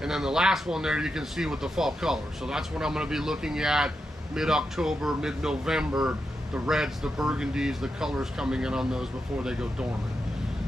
And then the last one there you can see with the fall color. So that's what I'm going to be looking at mid-October, mid-November. The reds, the burgundies, the colors coming in on those before they go dormant.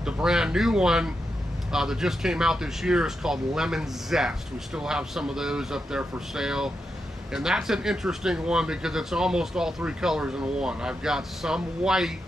The brand new one uh, that just came out this year is called Lemon Zest. We still have some of those up there for sale. And that's an interesting one because it's almost all three colors in one. I've got some white,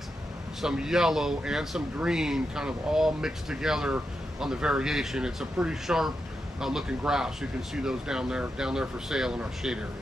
some yellow, and some green kind of all mixed together on the variation. It's a pretty sharp uh, looking grass. You can see those down there, down there for sale in our shade area.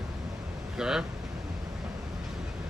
Okay.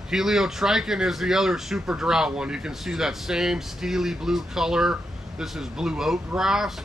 Helictotrichon is the other super drought one. You can see that same steely blue color. This is blue oat grass.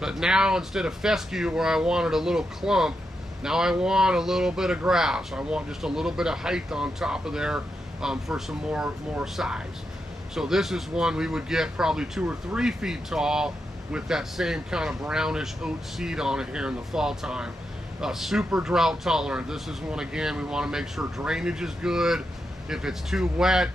But now instead of fescue where I wanted a little clump, now I want a little bit of grass. I want just a little bit of height on top of there um, for some more, more size. So this is one we would get probably two or three feet tall with that same kind of brownish oat seed on it here in the fall time. Uh, super drought tolerant. This is one again, we want to make sure drainage is good. If it's too wet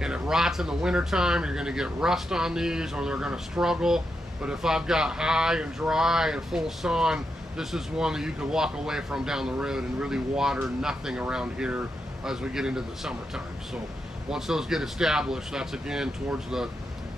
and it rots in the wintertime, you're going to get rust on these or they're going to struggle. But if I've got high and dry and full sun, this is one that you could walk away from down the road and really water nothing around here as we get into the summertime. So once those get established, that's again towards the,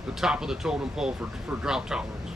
the top of the totem pole for, for drought tolerance.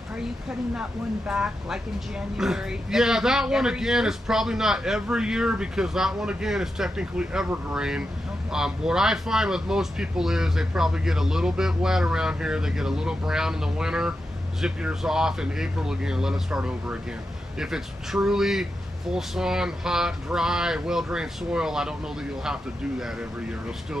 Are you cutting that one back like in January? Yeah, Every- that one again year? is probably not every year because that one again is technically evergreen. Okay. Um, what I find with most people is they probably get a little bit wet around here. They get a little brown in the winter, zip yours off in April again, let it start over again. If it's truly full sun, hot, dry, well drained soil, I don't know that you'll have to do that every year. It'll still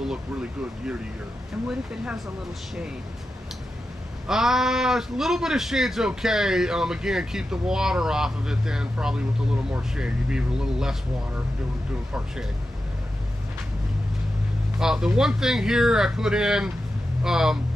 look really good year to year. And what if it has a little shade? Uh, a little bit of shade's okay. Um, again, keep the water off of it then, probably with a little more shade. You'd be even a little less water doing, doing part shade. Uh, the one thing here I put in um,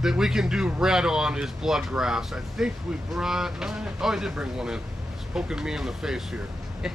that we can do red on is bloodgrass. I think we brought, oh, I did bring one in. It's poking me in the face here.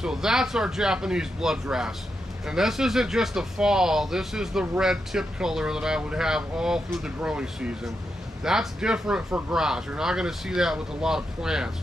So that's our Japanese bloodgrass. And this isn't just the fall, this is the red tip color that I would have all through the growing season. That's different for grass. You're not going to see that with a lot of plants.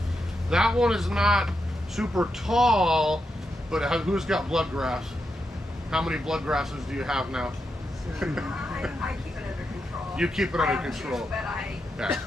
That one is not super tall, but who's got bloodgrass? How many bloodgrasses do you have now? I, I keep it under control. You keep it under control. I, Yeah.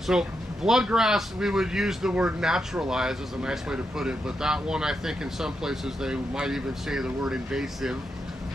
So bloodgrass, we would use the word naturalize is a nice way to put it, but that one I think in some places they might even say the word invasive.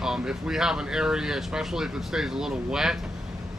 Um, if we have an area, especially if it stays a little wet,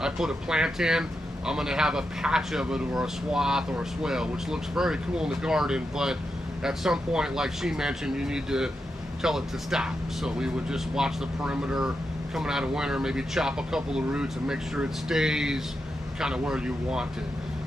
I put a plant in, I'm going to have a patch of it or a swath or a swale, which looks very cool in the garden, but at some point, like she mentioned, you need to tell it to stop. So we would just watch the perimeter coming out of winter, maybe chop a couple of roots and make sure it stays kind of where you want it.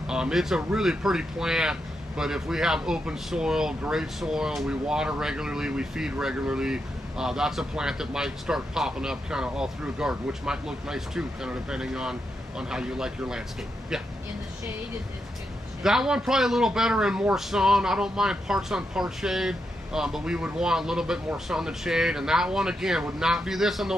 Um, it's a really pretty plant, but if we have open soil, great soil, we water regularly, we feed regularly, uh, that's a plant that might start popping up kind of all through a garden, which might look nice too, kind of depending on, on how you like your landscape. Yeah. In the shade, is it good? That one probably a little better in more sun. I don't mind parts on part shade, uh, but we would want a little bit more sun than shade. And that one again would not be this in the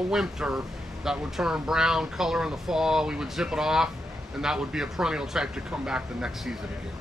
winter. That would turn brown color in the fall. We would zip it off, and that would be a perennial type to come back the next season again.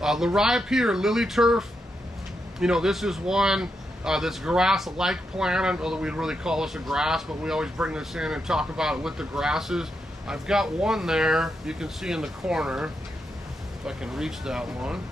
Uh, or lily turf, you know, this is one uh, this grass-like plant, although we'd really call this a grass, but we always bring this in and talk about it with the grasses. I've got one there you can see in the corner, if I can reach that one.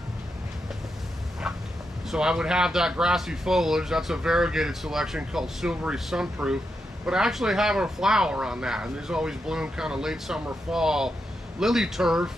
So I would have that grassy foliage. That's a variegated selection called Silvery Sunproof. But I actually have a flower on that, and these always bloom kind of late summer, fall. Lily turf,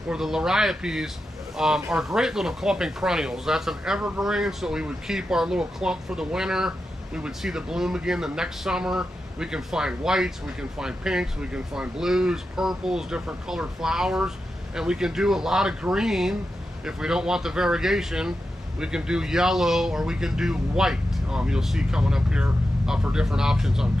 or the liriopes, um, are great little clumping perennials. That's an evergreen, so we would keep our little clump for the winter. We would see the bloom again the next summer. We can find whites, we can find pinks, we can find blues, purples, different colored flowers, and we can do a lot of green if we don't want the variegation. We can do yellow or we can do white. Um, you'll see coming up here uh, for different options on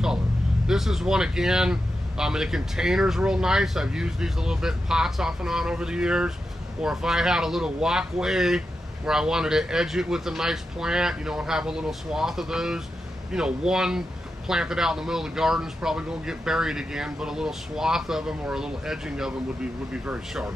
color. This is one again um, in the container is real nice. I've used these a little bit in pots off and on over the years. Or if I had a little walkway where I wanted to edge it with a nice plant, you know, and have a little swath of those, you know, one planted out in the middle of the garden is probably going to get buried again, but a little swath of them or a little edging of them would be would be very sharp.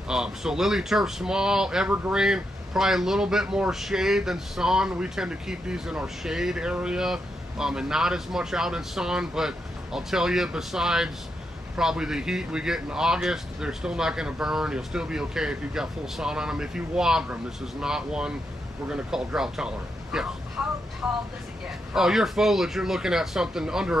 Um, so lily turf small, evergreen, probably a little bit more shade than sun. We tend to keep these in our shade area um, and not as much out in sun, but I'll tell you, besides probably the heat we get in August, they're still not going to burn. You'll still be okay if you've got full sun on them. If you water them, this is not one we're going to call drought tolerant. Yes. How tall does it get? Oh, your foliage, you're looking at something under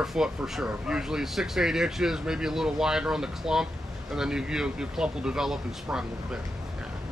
a foot for sure. Usually six, eight inches, maybe a little wider on the clump, and then you, you, your clump will develop and spread a little bit.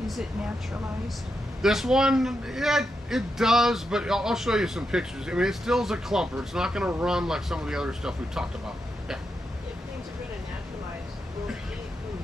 Is it naturalized? This one, yeah, it does, but I'll, I'll show you some pictures. I mean, it still is a clumper. It's not going to run like some of the other stuff we talked about. Yeah. If things are gonna naturalize, will it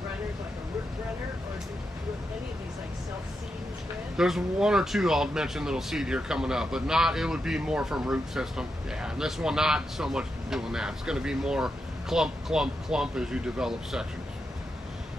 runners like a root runner, or do, any of these like self-seed and spread? There's one or two I'll mention that'll seed here coming up, but not. It would be more from root system. Yeah, and this one not so much doing that. It's going to be more clump, clump, clump as you develop sections.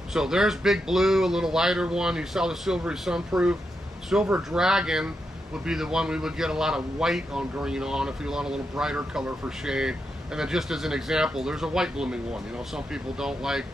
So there's Big Blue, a little lighter one. You saw the Silvery Sunproof. Silver Dragon would be the one we would get a lot of white on green on if you want a little brighter color for shade. And then just as an example, there's a white blooming one. You know, some people don't like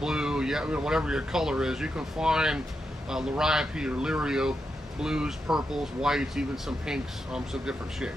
blue, yeah, you know, whatever your color is. You can find uh, Liriope or Lirio blues, purples, whites, even some pinks, um, some different shades.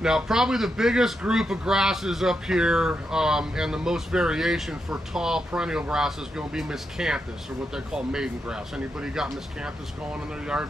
Now, probably the biggest group of grasses up here um, and the most variation for tall perennial grass is going to be miscanthus, or what they call maiden grass. Anybody got miscanthus going in their yard?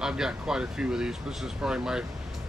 I've got quite a few of these. This is probably my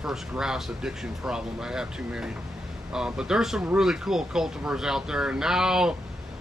first grass addiction problem. I have too many. Uh, but there's some really cool cultivars out there. And now,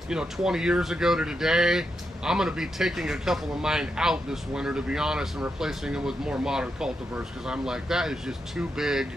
you know, 20 years ago to today, I'm going to be taking a couple of mine out this winter, to be honest, and replacing them with more modern cultivars because I'm like, that is just too big.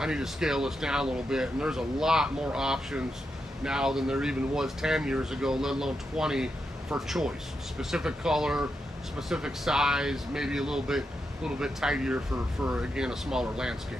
I need to scale this down a little bit. And there's a lot more options now than there even was 10 years ago, let alone 20 for choice. Specific color, specific size, maybe a little bit, a little bit tidier for, for again, a smaller landscape.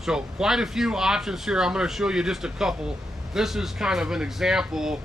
So quite a few options here. I'm going to show you just a couple. This is kind of an example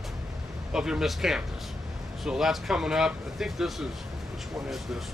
of your miscanthus. So that's coming up. I think this is, which one is this?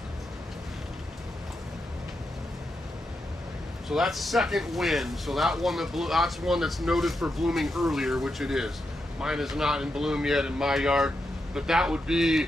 So that's second wind. So that one that blew, that's one that's noted for blooming earlier, which it is. Mine is not in bloom yet in my yard, but that would be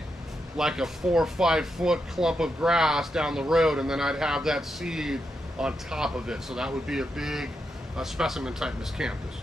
like a four or five foot clump of grass down the road, and then I'd have that seed on top of it. So that would be a big uh, specimen type miscanthus.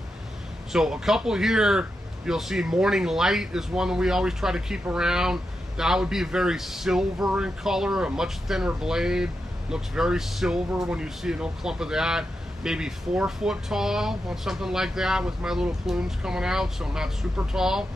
So a couple here, you'll see morning light is one that we always try to keep around. That would be very silver in color, a much thinner blade. Looks very silver when you see an old clump of that. Maybe four foot tall on something like that with my little plumes coming out, so not super tall.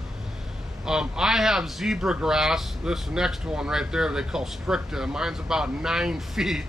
Um, I have zebra grass, this next one right there they call stricta. Mine's about nine feet,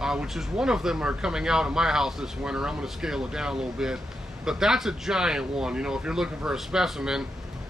uh, which is one of them are coming out of my house this winter. I'm going to scale it down a little bit. But that's a giant one. You know, if you're looking for a specimen,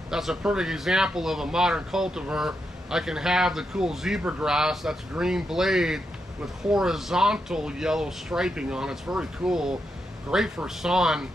that's a perfect example of a modern cultivar. I can have the cool zebra grass, that's green blade with horizontal yellow striping on. It's very cool, great for sun.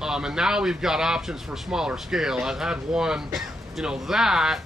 Um, and now we've got options for smaller scale. I've had one, you know, that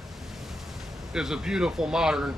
is a beautiful modern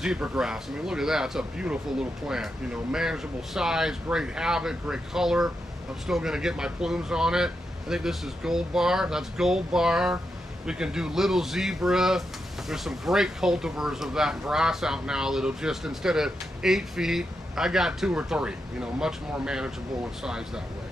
zebra grass. I mean, look at that. It's a beautiful little plant. You know, manageable size, great habit, great color. I'm still going to get my plumes on it. I think this is gold bar. That's gold bar. We can do little zebra. There's some great cultivars of that grass out now that'll just, instead of eight feet, I got two or three. You know, much more manageable in size that way.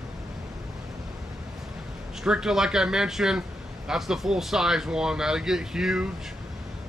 Stricta, like I mentioned, that's the full size one. That'll get huge.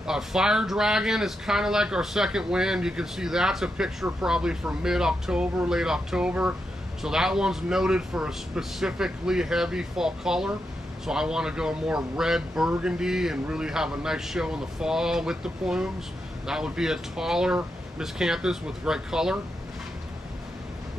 Uh, Fire Dragon is kind of like our second wind. You can see that's a picture probably from mid-October, late October. So that one's noted for a specifically heavy fall color. So I want to go more red burgundy and really have a nice show in the fall with the plumes. That would be a taller miscanthus with red color.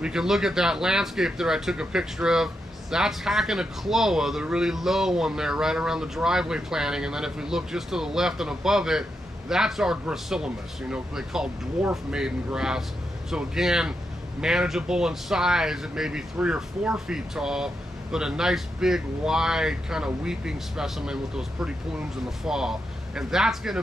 We can look at that landscape there I took a picture of. That's Hakonechloa, the really low one there right around the driveway planting. And then if we look just to the left and above it, that's our Gracilis, you know, they call dwarf maiden grass. So again, manageable in size at maybe three or four feet tall, but a nice big wide kind of weeping specimen with those pretty plumes in the fall. And that's gonna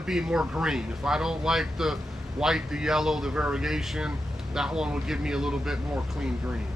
be more green. If I don't like the white, the yellow, the variegation, that one would give me a little bit more clean green.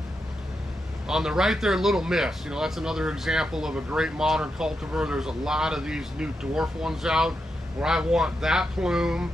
On the right there, Little Miss, you know, that's another example of a great modern cultivar. There's a lot of these new dwarf ones out where I want that plume,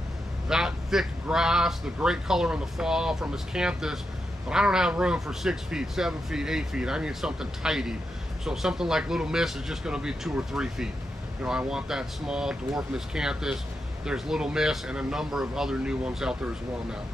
that thick grass, the great color in the fall from Miscanthus, but I don't have room for six feet, seven feet, eight feet. I need something tidy. So something like Little Miss is just gonna be two or three feet. You know, I want that small dwarf Miscanthus. There's Little Miss and a number of other new ones out there as well now.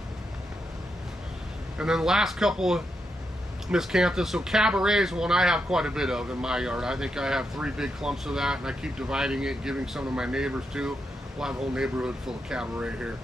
And then the last couple of miscanthus. So cabaret is one I have quite a bit of in my yard. I think I have three big clumps of that, and I keep dividing it, giving some to my neighbors too. We'll have a whole neighborhood full of cabaret here.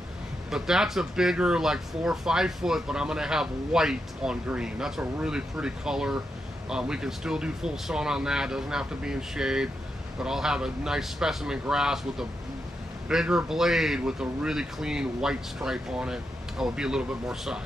But that's a bigger, like four or five foot, but I'm gonna have white on green. That's a really pretty color. Um, we can still do full sun on that. Doesn't have to be in shade, but I'll have a nice specimen grass with a bigger blade with a really clean white stripe on it. I would be a little bit more size.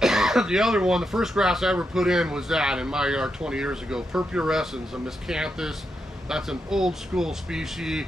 the other one, the first grass I ever put in was that in my yard 20 years ago. Purpurascens, a miscanthus. That's an old school species.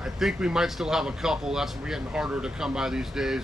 I think we might still have a couple. That's getting harder to come by these days.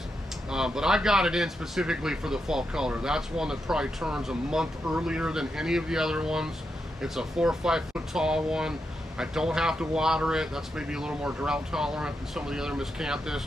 Uh, but I got it in specifically for the fall color. That's one that probably turns a month earlier than any of the other ones. It's a four or five foot tall one. I don't have to water it. That's maybe a little more drought tolerant than some of the other miscanthus.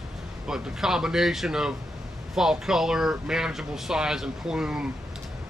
But the combination of fall color, manageable size and plume,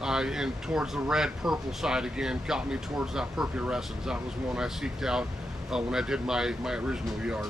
uh, and towards the red purple side again got me towards that purpurascens. That was one I seeked out uh, when I did my, my original yard.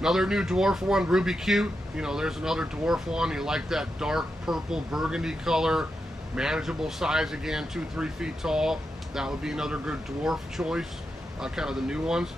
Another new dwarf one, Ruby Cute. You know, there's another dwarf one. You like that dark purple burgundy color, manageable size again, two, three feet tall. That would be another good dwarf choice, uh, kind of the new ones.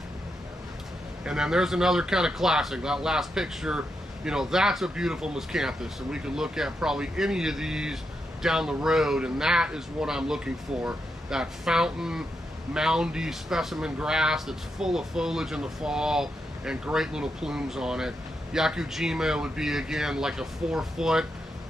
And then there's another kind of classic, that last picture, you know, that's a beautiful miscanthus. And we could look at probably any of these down the road, and that is what I'm looking for. That fountain, moundy specimen grass that's full of foliage in the fall and great little plumes on it. Yakujima would be again like a four foot,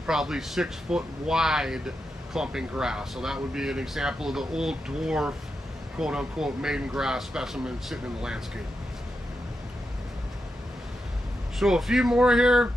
probably six foot wide clumping grass. So that would be an example of the old dwarf, quote unquote, maiden grass specimen sitting in the landscape. So a few more here.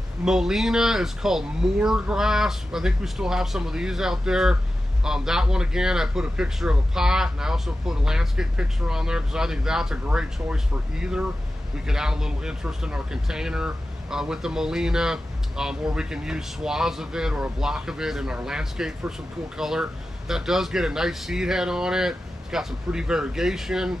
Molinia is called moor grass. I think we still have some of these out there. Um, that one again, I put a picture of a pot and I also put a landscape picture on there because I think that's a great choice for either. We could add a little interest in our container uh, with the Molinia um, or we can use swaths of it or a block of it in our landscape for some cool color. That does get a nice seed head on it. It's got some pretty variegation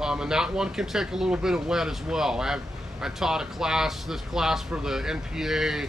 um, and that one can take a little bit of wet as well. I have I taught a class, this class for the NPA,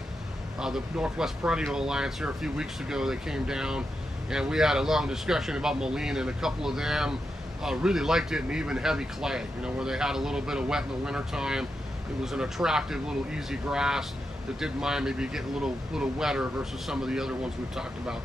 uh, the Northwest Perennial Alliance here a few weeks ago. They came down and we had a long discussion about Moline and a couple of them uh, really liked it in even heavy clay, you know, where they had a little bit of wet in the wintertime. It was an attractive little easy grass that didn't mind maybe getting a little, little wetter versus some of the other ones we've talked about.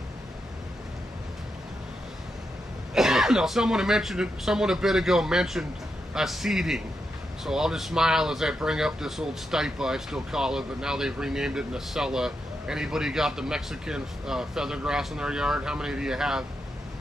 now someone mentioned, someone a bit ago mentioned uh, seeding. So I'll just smile as I bring up this old stipa, I still call it, but now they've renamed it Nassella. Anybody got the Mexican uh, feather grass in their yard? How many do you have?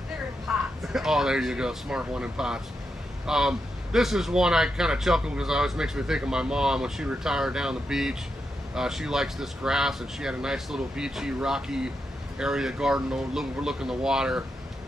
They're in pots. oh, there you go, smart one in pots. Um, this is one I kind of chuckle because it always makes me think of my mom when she retired down the beach. Uh, she likes this grass, and she had a nice little beachy, rocky area garden overlooking the water.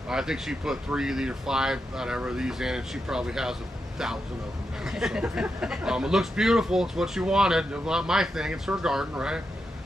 I think she put three of these or five, whatever of these in, and she probably has a thousand of them. So, um, it looks beautiful. It's what she wanted. It's not my thing. It's her garden, right?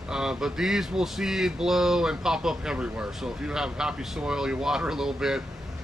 Uh, but these will seed, blow, and pop up everywhere. So if you have happy soil, you water a little bit,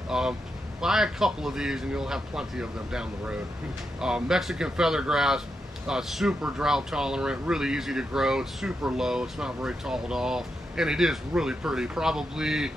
um, buy a couple of these and you'll have plenty of them down the road. Um, Mexican feathergrass, uh, super drought tolerant, really easy to grow. It's super low. It's not very tall at all, and it is really pretty. Probably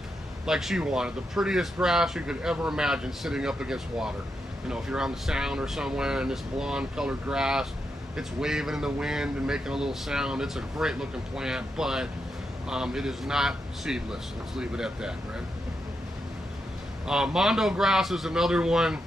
like she wanted, the prettiest grass you could ever imagine sitting up against water. You know, if you're on the sound or somewhere and this blonde colored grass, it's waving in the wind and making a little sound. It's a great looking plant, but um, it is not seedless. Let's leave it at that, right? Uh, Mondo grass is another one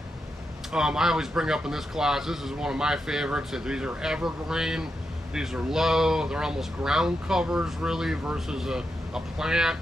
um, I always bring up in this class. This is one of my favorites. These are evergreen. These are low. They're almost ground covers, really, versus a, a plant.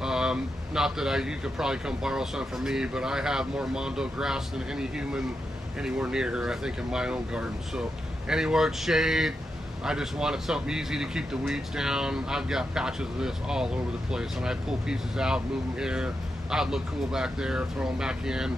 Um, not that I, you could probably come borrow some from me, but I have more Mondo grass than any human anywhere near here, I think, in my own garden. So anywhere it's shade, I just wanted something easy to keep the weeds down. I've got patches of this all over the place, and I pull pieces out, move them here. I'd look cool back there, throw them back in.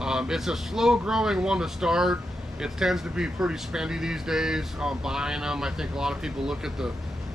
Um, it's a slow growing one to start. It tends to be pretty spendy these days on buying them. I think a lot of people look at the,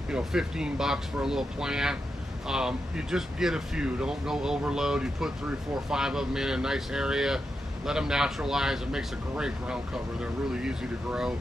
you know, 15 bucks for a little plant. Um, you just get a few. Don't go overload. You put three, four, five of them in a nice area. Let them naturalize. It makes a great ground cover. They're really easy to grow.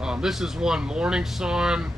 Um, this is one morning sun,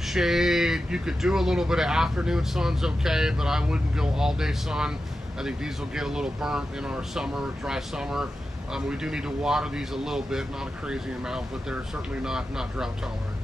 shade. You could do a little bit of afternoon sun's okay, but I wouldn't go all day sun. I think these will get a little burnt in our summer, dry summer. Um, we do need to water these a little bit, not a crazy amount, but they're certainly not, not drought tolerant.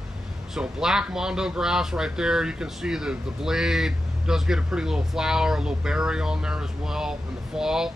So black mondo grass right there, you can see the, the blade does get a pretty little flower, a little berry on there as well in the fall.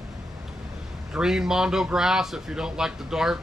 Green mondo grass, if you don't like the dark,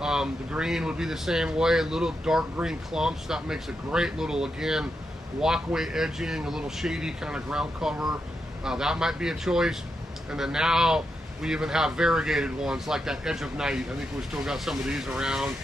um, the green would be the same way, little dark green clumps. That makes a great little, again, walkway edging, a little shady kind of ground cover. Uh, that might be a choice. And then now we even have variegated ones like that Edge of Night. I think we still got some of these around.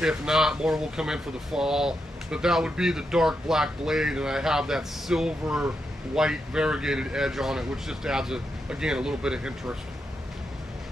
If not, more will come in for the fall. But that would be the dark black blade, and I have that silver white variegated edge on it, which just adds, a, again, a little bit of interest.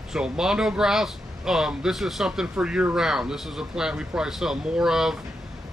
So Mondo grass, um, this is something for year round. This is a plant we probably sell more of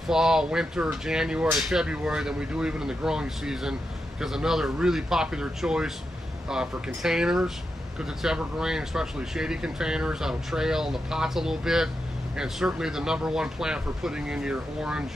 fall, winter, January, February than we do even in the growing season because another really popular choice uh, for containers because it's evergreen, especially shady containers. That'll trail in the pots a little bit and certainly the number one plant for putting in your orange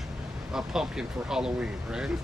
uh, pumpkin for Halloween, right?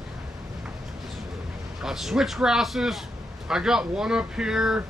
Uh, switch grasses, I got one up here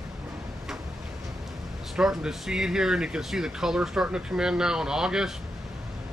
starting to seed here and you can see the color starting to come in now in August.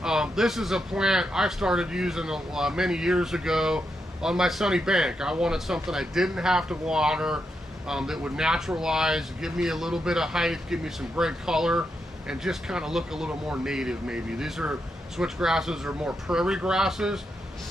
Um, this is a plant I started using uh, many years ago on my sunny bank. I wanted something I didn't have to water, um, that would naturalize, give me a little bit of height, give me some great color, and just kind of look a little more native maybe. These are switch grasses or more prairie grasses,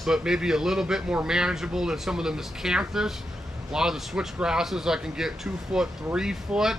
but maybe a little bit more manageable than some of the miscanthus. A lot of the switch grasses I can get two foot, three foot,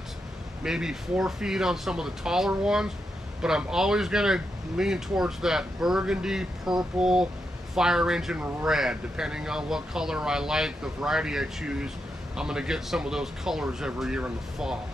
maybe four feet on some of the taller ones, but I'm always gonna lean towards that burgundy, purple, fire engine red, depending on what color I like, the variety I choose. I'm gonna get some of those colors every year in the fall.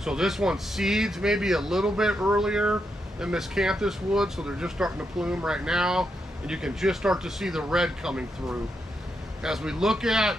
So this one seeds maybe a little bit earlier than Miscanthus would, so they're just starting to plume right now, and you can just start to see the red coming through. As we look at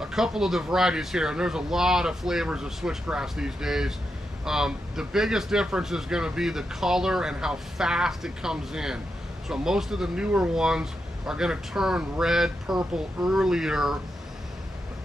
a couple of the varieties here, and there's a lot of flavors of switchgrass these days, um, the biggest difference is going to be the color and how fast it comes in. So most of the newer ones are going to turn red, purple earlier,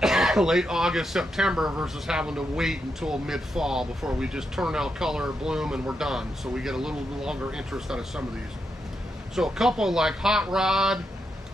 late August, September, versus having to wait until mid-fall before we just turn out color, bloom, and we're done. So we get a little longer interest out of some of these. So a couple like Hot Rod,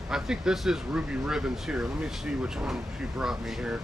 I think this is Ruby Ribbons here. Let me see which one she brought me here.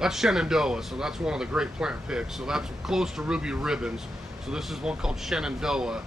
That's Shenandoah, so that's one of the great plant picks. So that's close to Ruby Ribbons. So this is one called Shenandoah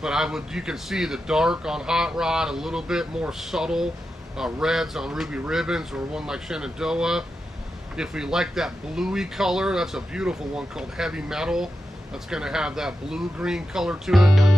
but I would you can see the dark on Hot Rod, a little bit more subtle uh, reds on Ruby Ribbons or one like Shenandoah. If we like that bluey color, that's a beautiful one called Heavy Metal. That's going to have that blue-green color to it.